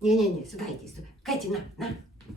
Ні-ні-ні, сюди йди, сюди. Кеті, на, на,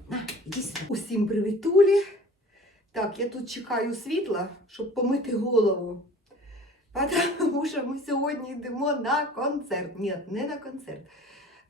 на, іди сюди. Усім привітулі. Так, я тут чекаю світла, щоб помити голову. Тому що ми сьогодні йдемо на концерт. Ні, не на концерт.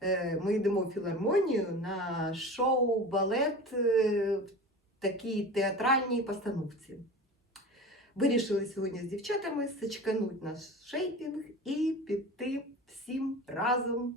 Е, Ми йдемо в філармонію на шоу балет е, в такій театральній постановці. Вирішили сьогодні з дівчатами сачкануть наш шейпінг і піти всім разом,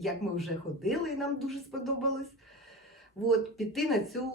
як ми вже ходили, і нам дуже сподобалось. От, піти на цю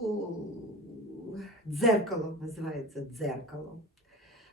дзеркало, називається дзеркало.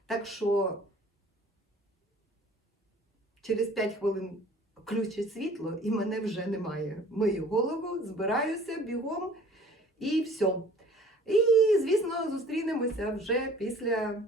Так що через 5 хвилин включить світло і мене вже немає. Мию голову, збираюся бігом і все. І, звісно, зустрінемося вже після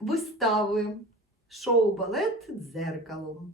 вистави шоу-балет дзеркало.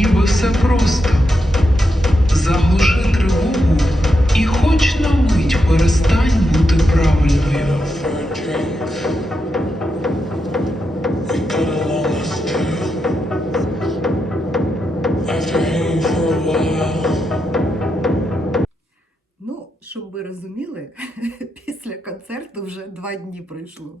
Два дні пройшло.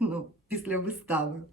Ну, після вистави.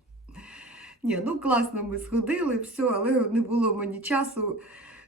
Ні, ну класно, ми сходили, все, але не було мені часу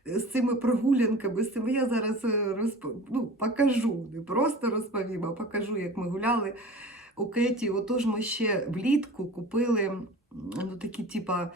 з цими прогулянками. З цими я зараз е, розп... ну, покажу, не просто розповім, а покажу, як ми гуляли у Кеті. Отож ми ще влітку купили ну, такі, типа,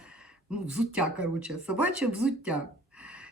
ну, взуття, коротше, собаче взуття.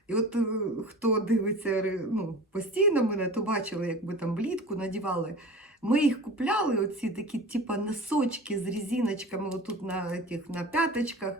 І от е, хто дивиться ну, постійно мене, то бачили, як ми там влітку надівали. Ми їх купляли, оці такі, типа, носочки з резиночками отут на, тих, на п'яточках.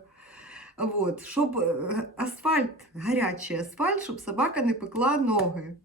Вот, щоб е, асфальт, гарячий асфальт, щоб собака не пекла ноги,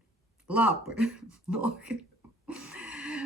лапи, ноги.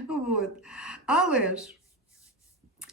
Вот. Але ж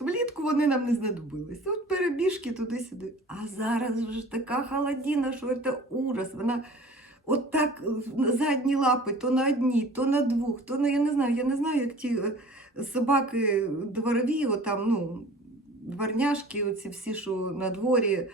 влітку вони нам не знадобились. От перебіжки туди-сюди. А зараз вже така холодина, що це ужас. Вона от так е, задні лапи, то на одній, то на двох, то на я не знаю, я не знаю, як ті е, собаки дворові, отам, ну, дворняшки, оці всі, що на дворі,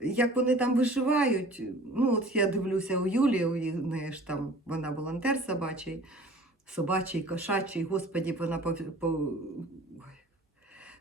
як вони там вишивають. Ну, от я дивлюся у Юлі, у неї ж там вона волонтер собачий, собачий, кошачий, господі, вона по, по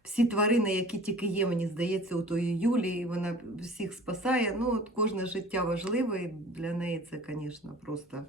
всі тварини, які тільки є, мені здається, у тої Юлії, вона всіх спасає. Ну, от кожне життя важливе, і для неї це, звісно, просто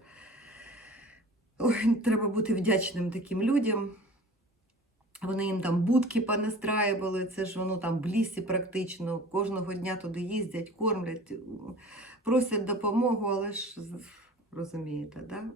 Ой, треба бути вдячним таким людям. Вони їм там будки понастраювали, це ж воно там в лісі практично. Кожного дня туди їздять, кормлять, просять допомогу, але ж розумієте, да?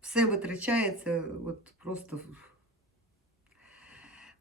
все витрачається от просто.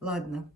Ладно.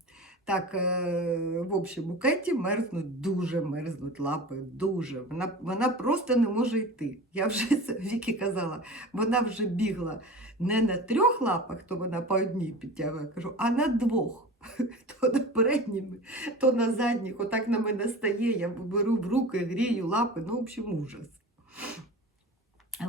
Так, е, в общем, у Кеті мерзнуть, дуже мерзнуть лапи, дуже. Вона, вона просто не може йти. Я вже Вікі казала, вона вже бігла не на трьох лапах, то вона по одній підтягує, кажу, а на двох. То на передніми, то на задніх. Отак на мене стає, я беру в руки, грію лапи, ну, в общем, ужас.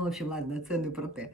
В общем, ладно, це не про те.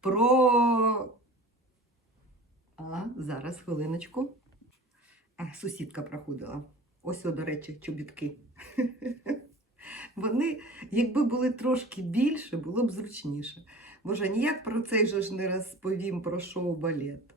Про. А, зараз, хвилиночку. Сусідка проходила. Ось, о, до речі, чобітки. Вони, якби були трошки більше, було б зручніше. Боже, ніяк про це ж не розповім про шоу-балет.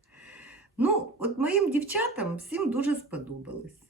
Ну, от моїм дівчатам всім дуже сподобалось.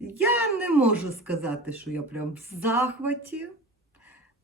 Я не можу сказати, що я прям в захваті.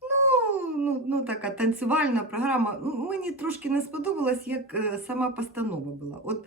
Ну, ну, ну така танцювальна програма. Мені трошки не сподобалось, як е, сама постанова була. От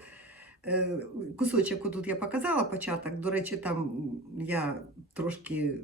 кусочок отут я показала початок. До речі, там я трошки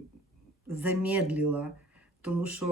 замедлила, тому що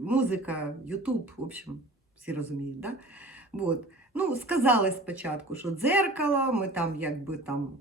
музика, Ютуб, в общем, всі розуміють, да? Вот. Ну, сказали спочатку, що дзеркало, ми там якби там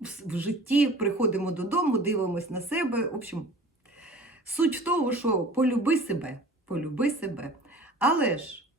в в житті приходимо додому, дивимось на себе. В общем, суть в тому, що полюби себе, полюби себе. Але ж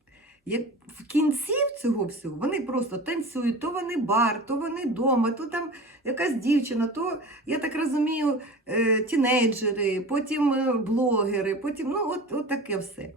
як в кінці цього всього вони просто танцюють, то вони бар, то вони дома, то там якась дівчина, то, я так розумію, е, тінейджери, потім е, блогери, потім ну, от, от таке все.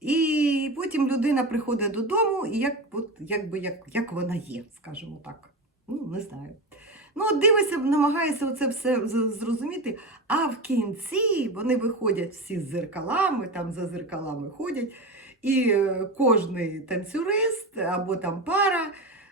І потім людина приходить додому, і як, от, якби, як, як вона є, скажімо так. Ну, не знаю. Ну, от дивишся, намагаєшся оце все зрозуміти, а в кінці вони виходять всі з зеркалами, там за зеркалами ходять, і е, кожний танцюрист або там пара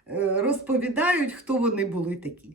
е, розповідають, хто вони були такі.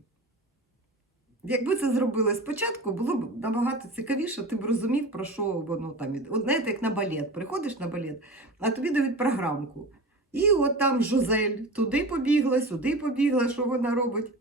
Якби це зробили спочатку, було б набагато цікавіше, ти б розумів, про що воно там іде. От знаєте, як на балет. Приходиш на балет, а тобі дають програмку. І от там Жозель туди побігла, сюди побігла, що вона робить.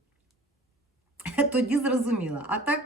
Тоді зрозуміла. А так,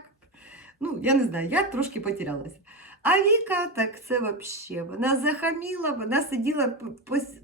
ну, я не знаю, я трошки потерялася. А Віка, так це взагалі, вона захаміла, вона сиділа п- пос-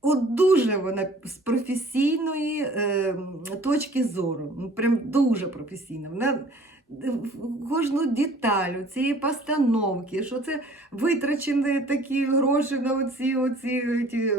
От дуже вона з професійної е, точки зору, ну прям дуже професійна. Вона е, кожну деталь цієї постановки, що це витрачені такі гроші на оці, оці ті,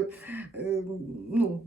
е, ну,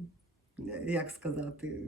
як сказати.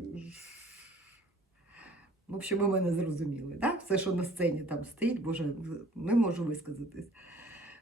В общем, ви мене зрозуміли. Да? Все, що на сцені там стоїть, боже, не можу висказатись.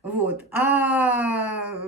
Вот. А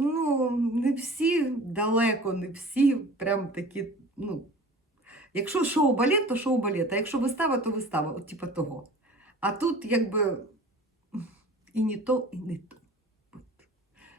ну, не всі, далеко не всі, прям такі, ну, якщо шоу балет, то шоу балет, а якщо вистава, то вистава, от типа того. А тут якби і не то, і не то. От.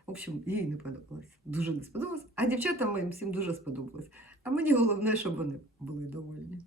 В общем, їй не подобалось. Дуже не сподобалось. А дівчатам моїм всім дуже сподобалось. А мені головне, щоб вони були довольні.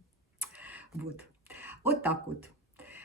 От. От так от.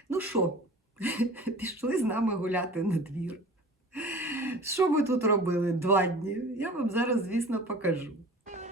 Ну що, пішли з нами гуляти на двір. Що ми тут робили два дні? Я вам зараз, звісно, покажу.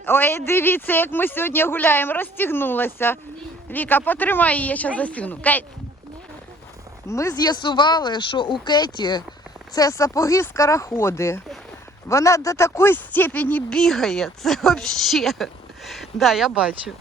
Ой, дивіться, як ми сьогодні гуляємо, розтягнулася. Віка, потримай її, я зараз застігну. Кай. Ми з'ясували, що у Кеті це сапоги скороходи. Вона до такої степені бігає. Це взагалі. Да, я бачу.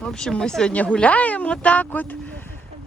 В общем, ми сьогодні гуляємо так от.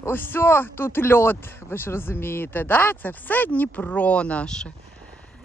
Ось тут льод, ви ж розумієте, да? це все Дніпро наше.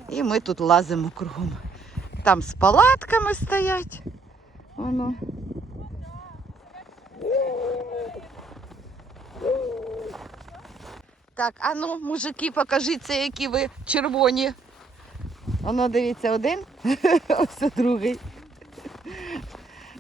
І ми тут лазимо кругом. Там з палатками стоять. Воно. Так, а ну, мужики, покажіться, які ви червоні. Воно, дивіться, один, ось другий.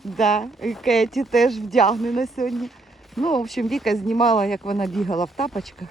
Да, і Кеті теж вдягнена сьогодні. Ну, в общем, Віка знімала, як вона бігала в тапочках.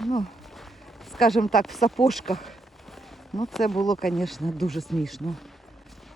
Ну, скажімо так, в сапожках. Ну, це було, звісно, дуже смішно.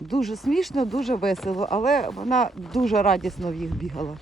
Дуже смішно, дуже весело, але вона дуже радісно в їх бігала.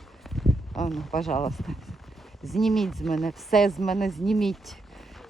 А ну, пожалуйста. Зніміть з мене, все з мене зніміть.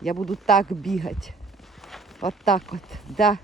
Я буду так бігати. От так от, да.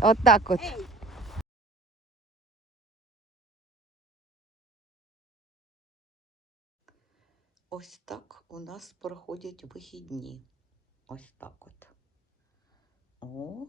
От так от. Ось так у нас проходять вихідні. Ось так от.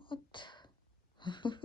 От.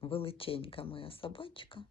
Величенька моя собачка.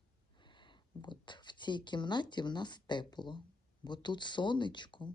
От в цій кімнаті в нас тепло, бо тут сонечко.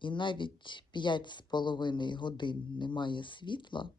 І навіть 5,5 годин немає світла.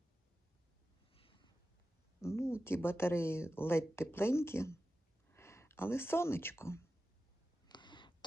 Ну, ті батареї ледь тепленькі, але сонечко.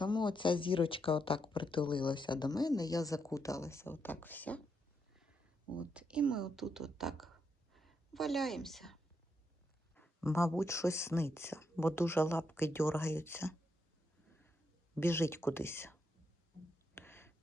Тому оця зірочка отак притулилася до мене, я закуталася отак вся. От, і ми отут отак валяємося. Мабуть, щось сниться, бо дуже лапки дергаються. Біжить кудись.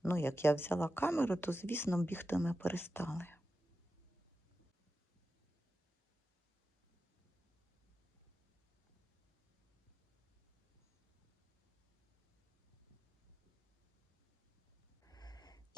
Ну, як я взяла камеру, то, звісно, бігти ми перестали.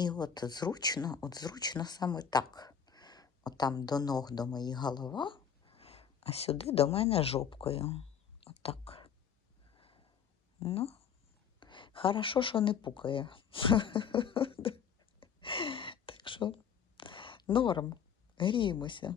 І от зручно, от зручно саме так. Отам до ног до моїх голова, а сюди до мене жопкою. Отак. Ну, хорошо, що не пукає. Так що норм, гріємося.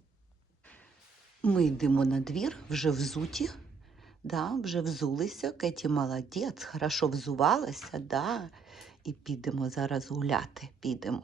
Ми йдемо на двір, вже взуті. Да, вже взулися. Кеті молодець, хорошо взувалася, да. І підемо зараз гуляти. Підемо.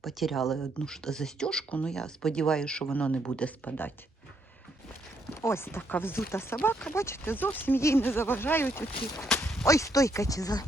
Потеряли одну застіжку, але я сподіваюся, що воно не буде спадати. Ось така взута собака, бачите, зовсім їй не заважають оці. Ой, стойка чи за.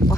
О,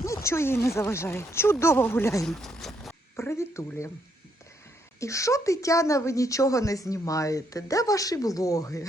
нічого їй не заважає. Чудово гуляємо. Привітулі. І що, Тетяна, ви нічого не знімаєте? Де ваші влоги?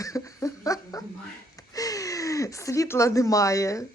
Світла немає.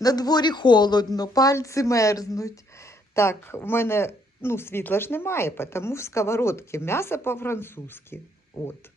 На дворі холодно, пальці мерзнуть. Так, в мене ну, світла ж немає, тому в сковородці м'ясо по-французьки. От.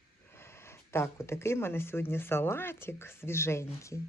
Так, отакий в мене сьогодні салатик свіженький.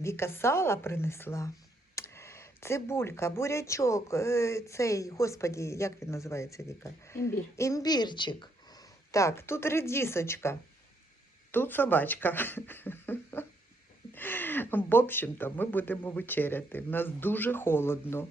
Віка сала принесла. Цибулька, бурячок, е, цей, господі, як він називається Віка? Імбір. Імбірчик. Так, тут редисочка, тут собачка. В общем-то, ми будемо вечеряти. У нас дуже холодно.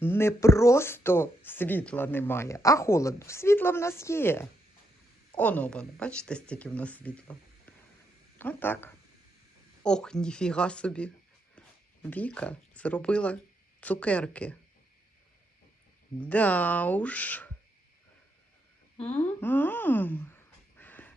Не просто світла немає, а холодно. Світла в нас є. Оно воно, бачите, стільки в нас світла. Отак. Ох, ніфіга собі. Віка зробила цукерки. Да уж. М,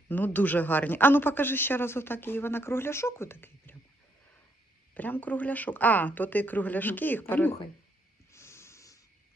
Ну, дуже гарні. А ну покажи ще раз отак її. Вона кругляшок отакий прям. Кругляшок. А, то ти кругляшки їх пере... Понюхай.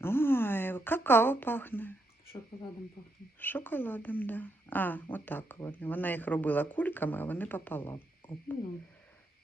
Ой, какао пахне. Шоколадом пахне. Шоколадом, да. А, отак вони. Вона їх робила кульками, а вони пополам. Оп. Ну,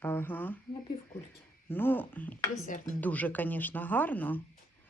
Ага. на півкульки. Ну, Десерт. дуже, звісно, гарно.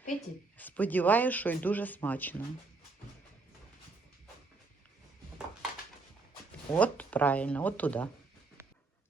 Петі. Сподіваюсь, що й дуже смачно. От правильно, от туди.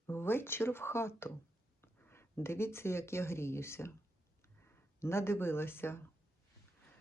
Вечір в хату. Дивіться, як я гріюся. Надивилася.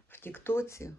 В Тіктоці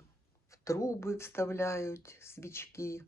в труби вставляють свічки.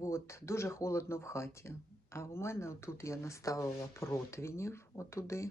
От, дуже холодно в хаті. А у мене отут я наставила противнів отуди.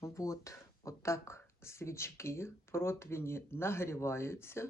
От, отак свічки, противні нагріваються,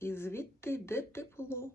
і звідти йде тепло.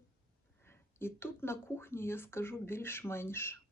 І тут на кухні я скажу більш-менш.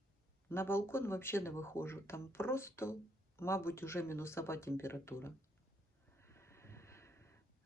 На балкон взагалі не виходжу. Там просто, мабуть, уже мінусова температура.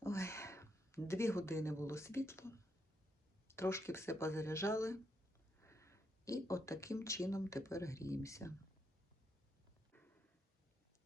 Ой, дві години було світло, трошки все позаряджали. І от таким чином тепер гріємося.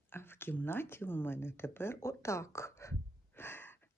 А в кімнаті у мене тепер отак.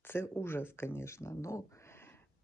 Це ужас, звісно. Ну,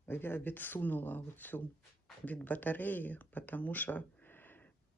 я відсунула оцю від батареї, тому що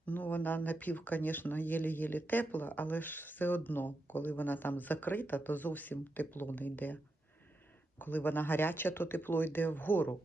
ну, вона напів, звісно, єлі-єлі тепла, але ж все одно, коли вона там закрита, то зовсім тепло не йде. Коли вона гаряча, то тепло йде вгору.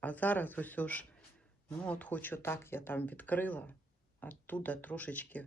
А зараз ось ж, ну от хоч отак я там відкрила, а туди трошечки,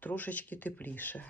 трошечки тепліше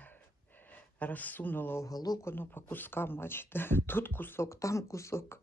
розсунула уголок, воно по кускам, бачите, тут кусок, там кусок.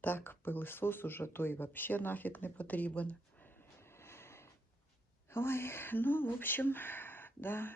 Так, пилисос уже той взагалі нафіг не потрібен. Ой, ну, в общем, да.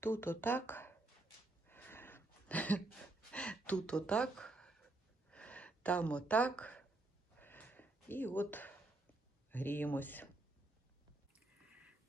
Тут отак. Тут отак. Там отак. І от гріємось.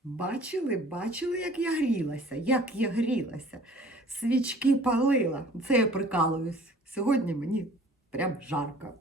Бачили, бачили, як я грілася, як я грілася. Свічки палила. Це я прикалуюсь. Сьогодні мені прям жарко.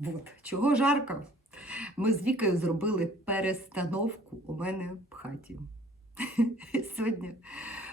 От. Чого жарко? Ми з Вікою зробили перестановку у мене в хаті. Сьогодні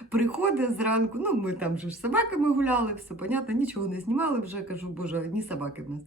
приходить зранку, ну ми там же ж собаками гуляли, все понятно, нічого не знімали вже, кажу, боже, одні собаки в нас.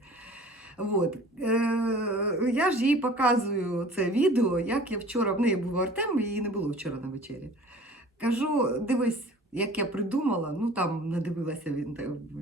От. Е, я ж їй показую це відео, як я вчора, в неї був Артем, її не було вчора на вечері. Кажу, дивись, як я придумала, ну там надивилася в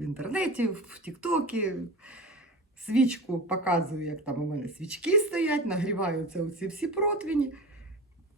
інтернеті, в Тіктокі. Свічку показую, як там у мене свічки стоять, нагріваються оці всі противні.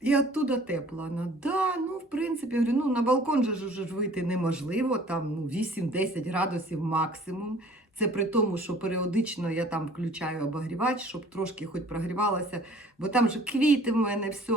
І оттуда тепло. Вона, да, ну, в принципі, говорю, ну, на балкон же ж вийти неможливо, там ну, 8-10 градусів максимум. Це при тому, що періодично я там включаю обогрівач, щоб трошки хоч прогрівалося, бо там же квіти в мене, все.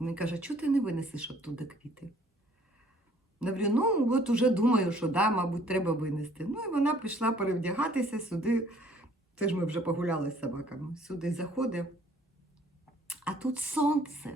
Він каже, чого ти не винесеш оттуда квіти? Я говорю, ну от уже думаю, що да, мабуть, треба винести. Ну і вона пішла перевдягатися сюди. Це ж ми вже погуляли з собаками. Сюди заходить. А тут сонце.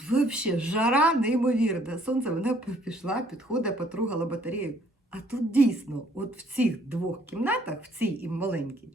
Взагалі, жара неймовірна. Сонце, вона пішла, підходить, потругала батарею. А тут дійсно, от в цих двох кімнатах, в цій і маленькій,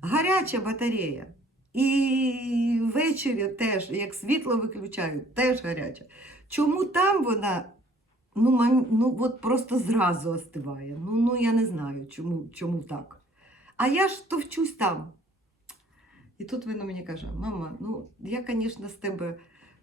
гаряча батарея. І ввечері теж, як світло виключають, теж гаряча. Чому там вона ну, ну от просто зразу остиває? Ну, ну я не знаю, чому, чому так. А я ж товчусь там. І тут вона мені каже: мама, ну я, звісно, з тебе.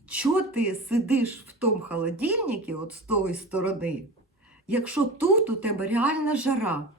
Чого ти сидиш в тому холодильнику, от з тої сторони, якщо тут у тебе реальна жара?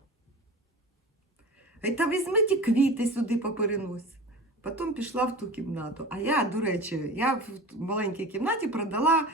Та візьми ті квіти сюди поперенось. Потім пішла в ту кімнату. А я, до речі, я в маленькій кімнаті продала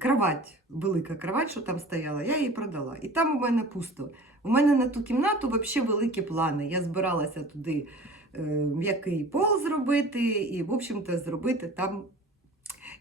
кровать, велика кровать, що там стояла, я її продала. І там у мене пусто. У мене на ту кімнату взагалі великі плани. Я збиралася туди е, м'який пол зробити і, в общем-то, зробити там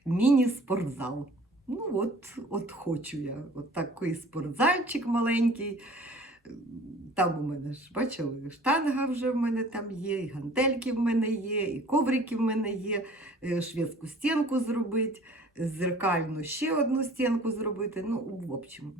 міні-спортзал. Ну, от, от хочу я. От такий спортзальчик маленький. Там у мене ж, бачили, штанга вже в мене там є, і гантельки в мене є, і коврики в мене є, е, шведську стінку зробити, зеркальну ще одну стінку зробити. Ну, в общем.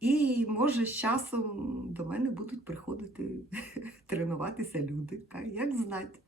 І може з часом до мене будуть приходити тренуватися люди. Як знати.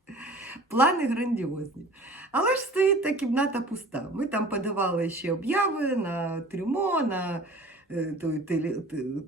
Плани грандіозні. Але ж стоїть та кімната пуста. Ми там подавали ще обяви на трюмо, на е, той, теле-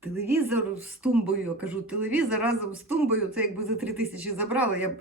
телевізор з тумбою. Я кажу, телевізор разом з тумбою, це якби за три тисячі забрали, я б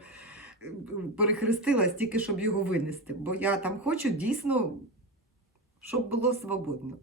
перехрестилась тільки, щоб його винести. Бо я там хочу дійсно, щоб було свободно.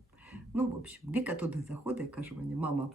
Ну, в общем, Віка туди заходить каже мені, мама,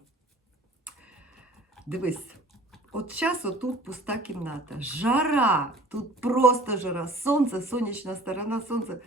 дивись, от зараз отут пуста кімната. Жара, тут просто жара, сонце, сонячна сторона, сонце.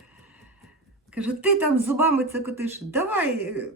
Каже, ти там зубами це котиш, давай е,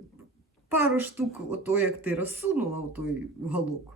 пару штук, ото як ти розсунула, отой уголок.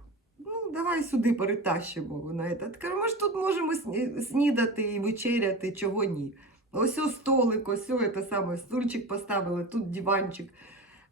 Ну, давай сюди перетащимо на этот. Каже, ми ж тут можемо снідати і вечеряти, чого ні. Ось о столик, ось о, це саме, стульчик поставили, тут диванчик.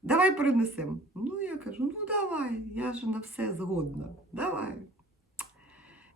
Давай принесемо. Ну, я кажу, ну давай, я ж на все згодна. Давай.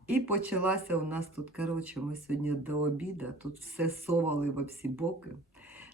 І почалася у нас тут, коротше, ми сьогодні до обіду, тут все совали во всі боки.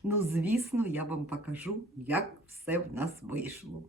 Ну, звісно, я вам покажу, як все в нас вийшло.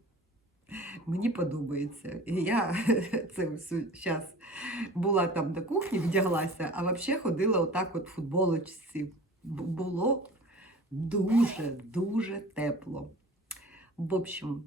Мені подобається. І я це все зараз була там на кухні, вдяглася, а взагалі ходила отак от в футболочці. Було дуже-дуже тепло. В общем,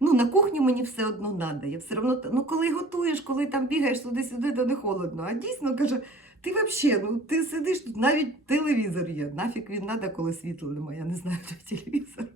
ну на кухні мені все одно треба. Я все одно, ну коли готуєш, коли там бігаєш туди-сюди, то не холодно. А дійсно каже, ти взагалі, ну ти сидиш тут, навіть телевізор є. Нафіг він треба, коли світла немає. Я не знаю, де телевізор.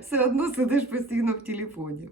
Все одно сидиш постійно в телефоні.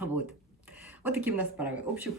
От. От такі в нас справи. В общем,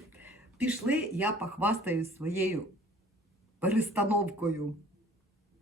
пішли, я похвастаю своєю перестановкою,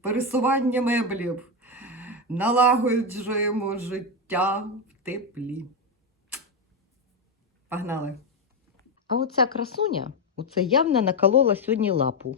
пересування меблів, налагоджуємо життя в теплі. Погнали. А оця красуня, оце явно наколола сьогодні лапу.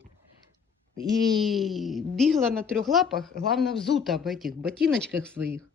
І бігла на трьох лапах, головне взута в этих ботиночках своїх.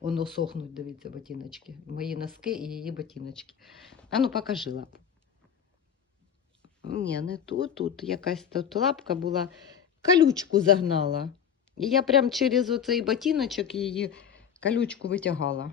Воно сохнуть, дивіться, ботиночки. Мої носки і її ботиночки. А ну покажи лапу. Ні, не тут, тут якась тут лапка була. Колючку загнала. І я прям через оцей ботиночок її колючку витягала.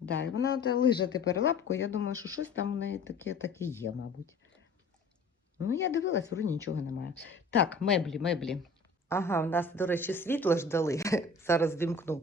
Да, і вона от лиже тепер лапкою. Я думаю, що щось там у неї таке, таке є, мабуть. Ну, я дивилась, вроді нічого немає. Так, меблі, меблі. Ага, в нас, до речі, світло ж дали. Зараз вімкну.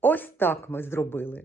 Ось так ми зробили.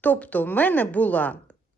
Тобто, в мене була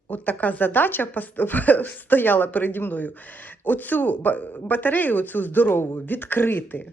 от така задача стояла переді мною. Оцю батарею, оцю здорову, відкрити.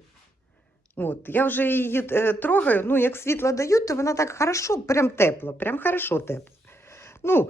От, я вже її е, трогаю, ну, як світло дають, то вона так хорошо, прям тепло, прям хорошо тепло. Ну,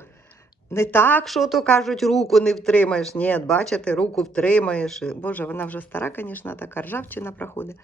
не так, що то кажуть, руку не втримаєш. Ні, бачите, руку втримаєш. Боже, вона вже стара, звісно, така ржавчина проходить.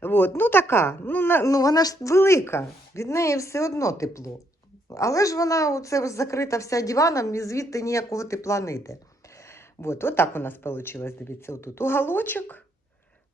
От, ну така, ну, на, ну вона ж велика, від неї все одно тепло. Але ж вона оце закрита вся диваном і звідти ніякого тепла не йде. От, отак у нас вийшло, дивіться, отут уголочок.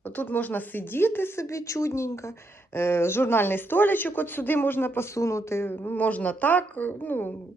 Отут можна сидіти собі чудненько. Е, журнальний столичок от сюди можна посунути. Можна так. Ну,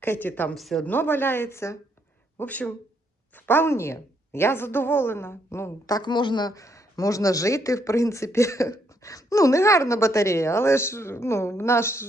Кеті там все одно валяється. В общем, вполне. Я задоволена. Ну, так можна, можна жити, в принципі. Ну, не гарна батарея, але ж ну, наш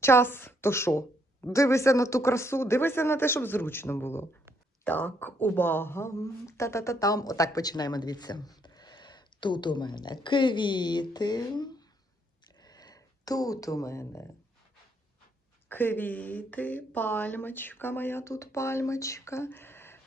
час, то що? Дивися на ту красу, дивися на те, щоб зручно було. Так, увага. Та-та-та-там. Отак починаємо, дивіться. Тут у мене квіти. Тут у мене квіти, пальмочка моя тут пальмочка.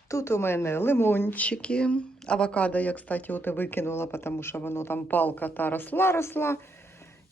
Тут у мене лимончики. Авокадо я, кстати, от і викинула, тому що воно там палка та росла, росла.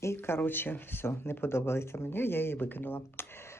І, коротше, все, не подобається мені, я її викинула.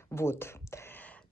Вот.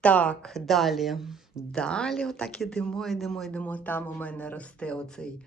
Так, далі. Далі отак ідемо, йдемо, йдемо. Там у мене росте оцей.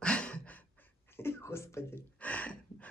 Господи,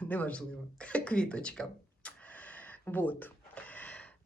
неважливо. Квіточка. Вот.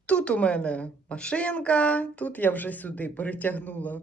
Тут у мене машинка, тут я вже сюди перетягнула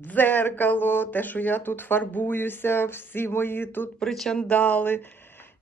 дзеркало, те, що я тут фарбуюся, всі мої тут причандали.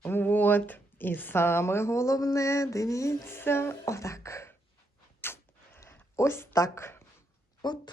От. І саме головне, дивіться, отак. Ось так. От.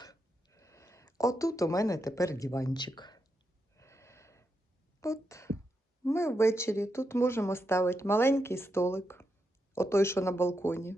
Отут у мене тепер диванчик. От. Ми ввечері тут можемо ставити маленький столик, отой, що на балконі.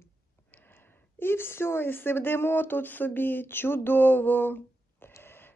І все, і сидимо тут собі чудово.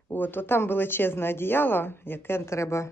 От, от там величезне одіяло, яке треба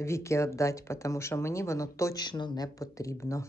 Вікі віддати, тому що мені воно точно не потрібно.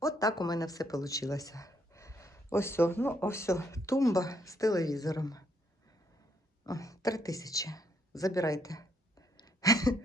От так у мене все вийшло. Ось, ну, ось, тумба з телевізором. О, три тисячі. Забирайте.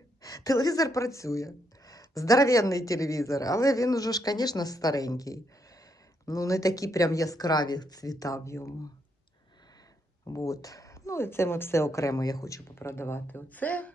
Телевізор працює. Здоровенний телевізор, але він уже ж, звісно, старенький. Ну, не такі прям яскраві цвіта в йому. От. Ну, і це ми все окремо я хочу попродавати. Оце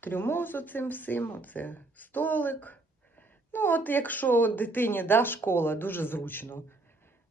трюмо з оцим всім, оце столик. Ну, от якщо дитині да, школа, дуже зручно.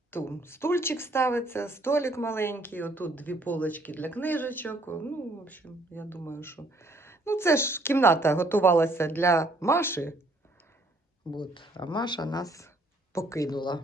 Тут стульчик ставиться, столик маленький, отут дві полочки для книжечок. Ну, в общем, я думаю, що. Ну, це ж кімната готувалася для Маші. От, а Маша нас покинула.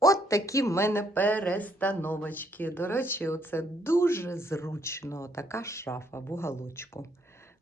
От такі в мене перестановочки. До речі, оце дуже зручно. Така шафа в уголочку.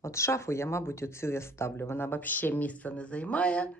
От шафу я, мабуть, оцю я ставлю. Вона взагалі місця не займає,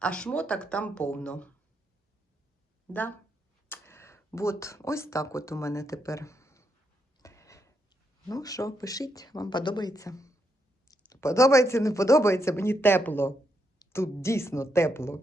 а шмоток там повно. Да. От, ось так от у мене тепер. Ну що, пишіть, вам подобається? Подобається, не подобається, мені тепло. Тут дійсно тепло.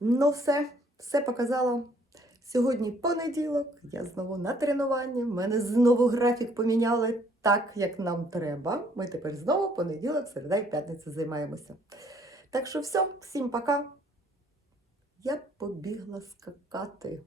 Ну, все, все показала. Сьогодні понеділок, я знову на тренуванні. В мене знову графік поміняли так, як нам треба. Ми тепер знову понеділок, середа і п'ятниця займаємося. Так що все, всім пока. Я побігла скакати,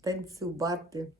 танцювати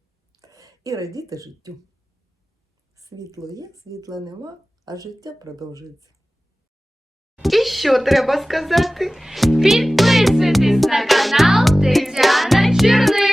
і радіти життю. Світло є, світла нема, а життя продовжується. І що треба сказати? Підписуйтесь на канал Тетяна черный